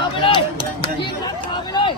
ข่าวไปเลยยิงนักข่าวไปเลย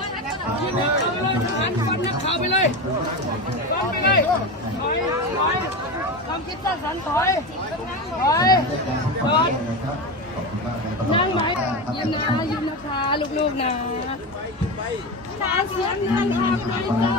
ยิงนักข่าวไปเลยหันฟันนักข่าวไปเลยฟันไปเลยถอยถอยความคิดสร้างสรรค์ถอยถอยจอดนั่งไหมยิ้มนะยิ้มนะคะลูกๆนะสาเสียงนั่งขับเลยจ้า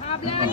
ขับแรง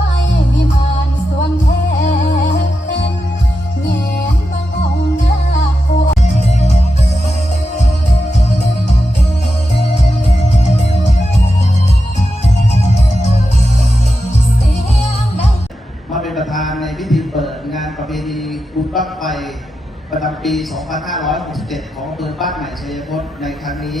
2567ของอำเภอบ้านใหม่ชัยพจน์ในครั้งนี้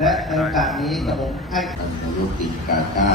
และในโอกาสนี้กระผมให้ท่านนายกติกาก้า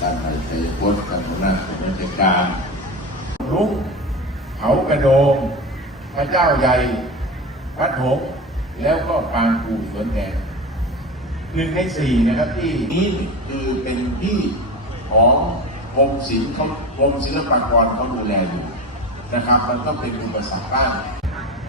ท่านนายชัยพจน์ท่านหัวหน้าส่วนราชการลุกเขากระโดงพระเจ้าใหญ่พระโถงแล้วก็ปางกูสวนแดงหนึ่งในสี่นะครับที่นี่คือเป็นที่ของกรมศิลป์เขากรมศิลปากรเขาดูแลอยู่นะครับ มันต้องเป็นอุปสรรคบ้าง แต่ก็มีต้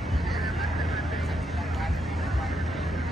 องตัดเป็นการนำเสนอระ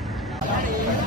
ดับและหนึ่งครับตอนนี้ทีมแรกคือโครงการบริหารส่วนตำบล อัน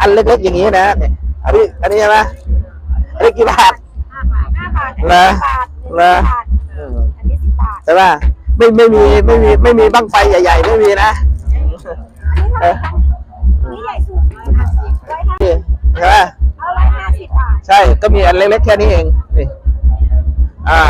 อันเล็กๆอย่างนี้นะเนี่ย อันนี้อันนี้ใช่ไหมอันนี้กี่บาทห้าบาทเหรอเหรอ อันนี้สิบบาท ใช่ป่ะไม่ไม่มีไม่มีไม่มีบั้งไฟใหญ่ ๆ ไม่มีนะเอออันนี้ใหญ่สุดร้อยห้าสิบร้อยห้าสิบใช่ป่ะเอาร้อยห้าสิบบาทใช่ก็มีอันเล็กๆแค่นี้เองนี่อ่า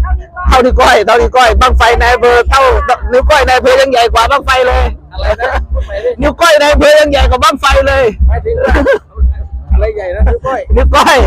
เท่านี้ก็เท่านิ้วก้อยเท่านิ้วก้อยบั้งไฟในอำเภอเท่านิ้วก้อยในอำเภอยังใหญ่กว่าบั้งไฟเลย อะไรนะนิ้วก้อยในอำเภอยังใหญ่กว่าบั้งไฟเลยไม่ถึง อะไรใหญ่นะพี่ก้อยนิ้วก้อย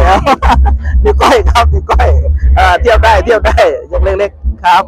นิ้วก้อยครับนิ้วก้อยเอ่อเที่ยวได้เที่ยวได้ยังเล็กๆครับ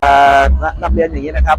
เอ่อนำเรียนอย่างนี้นะครับ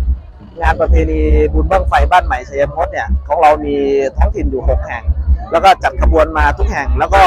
งานประเพณีบุญบั้งไฟบ้านใหม่ชัยพจน์เนี่ยของเรามีท้องถิ่นอยู่หกแห่ง แล้วก็จัดขบวนมาทุกแห่งแล้วก็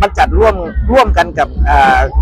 มันจัดร่วมร่วมกันกับ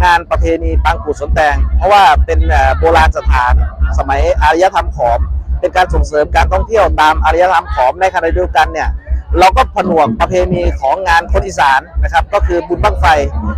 งานประเพณีปางกู่สนแตง เพราะว่าเป็นโบราณสถานสมัยอารยธรรมขอม เป็นการส่งเสริมการท่องเที่ยวตามอารยธรรมขอมในขณะเดียวกันเนี่ย เราก็ผนวกประเพณีของงานคนอีสานนะครับ ก็คือบุญบั้งไฟ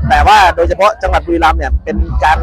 แต่ว่าโดยเฉพาะจังหวัดบุรีรัมย์เนี่ยเป็นการ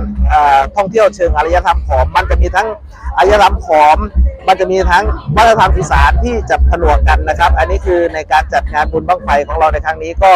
ท่องเที่ยวเชิงอารยธรรมขอม มันจะมีทั้งอารยธรรมขอม มันจะมีทั้งวัฒนธรรมอีสานที่จะผนวกกันนะครับ อันนี้คือในการจัดงานบุญบั้งไฟของเราในครั้งนี้ก็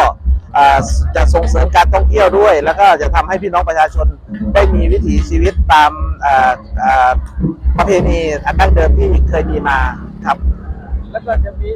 จะส่งเสริมการท่องเที่ยวด้วย แล้วก็จะทำให้พี่น้องประชาชนได้มีวิถีชีวิตตามประเพณีอันดั้งเดิมที่เคยมีมาครับ แล้วก็จะมี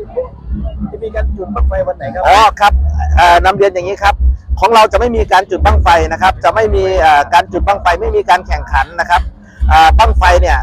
จะมีการจุดบั้งไฟวันไหนครับอ๋อครับเอ่อนำเรียนอย่างนี้ครับ ของเราจะไม่มีการจุดบั้งไฟนะครับ จะไม่มีเอ่อการจุดบั้งไฟไม่มีการแข่งขันนะครับเอ่อบั้งไฟเนี่ย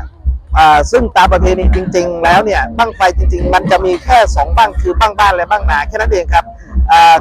เอ่อซึ่งตามประเพณีจริง ๆ แล้วเนี่ยบั้งไฟจริง ๆ มันจะมีแค่สองบั้งคือบั้งบ้านและบั้งนาแค่นั้นเองครับเอ่อ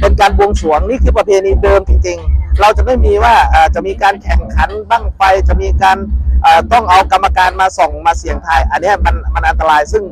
เป็นการบวงสรวงนี่คือประเพณีเดิมจริง ๆ เราจะไม่มีว่าเอ่อจะมีการแข่งขันบั้งไฟจะมีการเอ่อต้องเอากรรมการมาส่องมาเสี่ยงทาย อันนี้มันมันอันตรายซึ่ง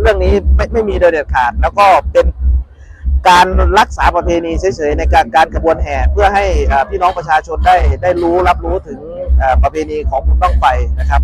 เรื่องนี้ไม่ไม่มีโดยเด็ดขาด แล้วก็เป็นการรักษาประเพณีเฉยๆในการการขบวนแห่เพื่อให้อ่าพี่น้องประชาชนได้ได้รู้รับรู้ถึงอ่าประเพณีของบุญบั้งไฟนะครับ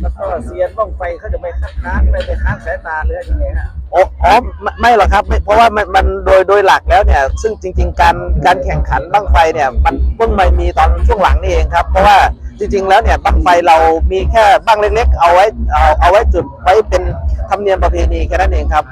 แล้วก็เซียนบ้างไฟเขาจะไปคัดค้านไปไปค้านสายตาหรือยังไงฮะโอ้อ๋อไม่ไม่หรอกครับไม่เพราะว่ามันมันโดยโดยหลักแล้วเนี่ย ซึ่งจริง ๆ การการแข่งขันบั้งไฟเนี่ย มันเพิ่งมามีตอนช่วงหลังนี่เองครับ เพราะว่า จริงๆแล้วเนี่ยบั้งไฟเรามีแค่บั้งเล็กๆ เอาไว้เอาเอาไว้จุดไว้เป็นธรรมเนียมประเพณีแค่นั้นเองครับ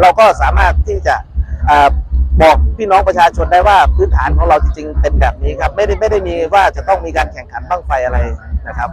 เราก็สามารถที่จะอบอกพี่น้องประชาชนได้ว่าพื้นฐานของเราจริงๆเป็นแบบนี้ครับ ไม่ได้ไม่ได้มีว่าจะต้องมีการแข่งขันบั้งไฟอะไรนะครับ